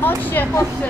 Chodźcie, chodźcie.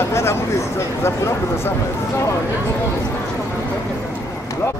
Agora mulher, já por algo da sama. Não,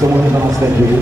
Comunidad de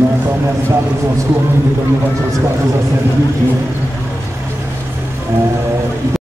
Natomiast dalej są skłonni wykonywać rozkazy zastępnicze